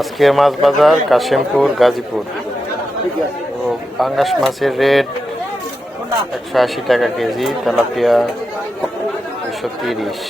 আজকে মাছ বাজার কাশিমপুর, গাজীপুর। তো পাঙ্গাস মাছের রেট একশো আশি টাকা কেজি, তেলাপিয়া দুশো তিরিশ।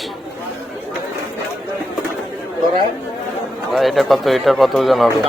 এটা কত? এটা কত ওজন হবে?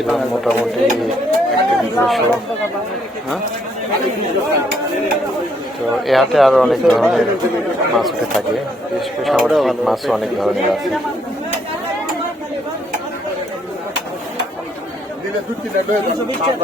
এটা মোটামুটি দুশো হ্যাঁ তো এ আরও অনেক ধরনের মাছ উঠে থাকে। সামুদ্রিক মাছও অনেক ধরনের আছে।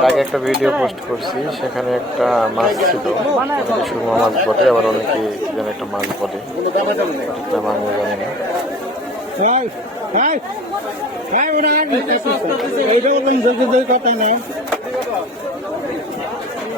আগে একটা ভিডিও পোস্ট করছি, সেখানে একটা মাছ ছিল। সুরমা মাছ বলে আবার অনেকে যেন একটা মাছ বাংলা জানি না।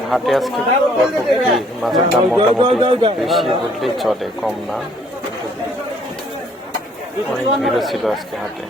হাটে আজকে মাছের দাম মোটামুটি বেশি বললেই চলে কম না। অনেক ভিড়ও ছিল আজকে হাটে।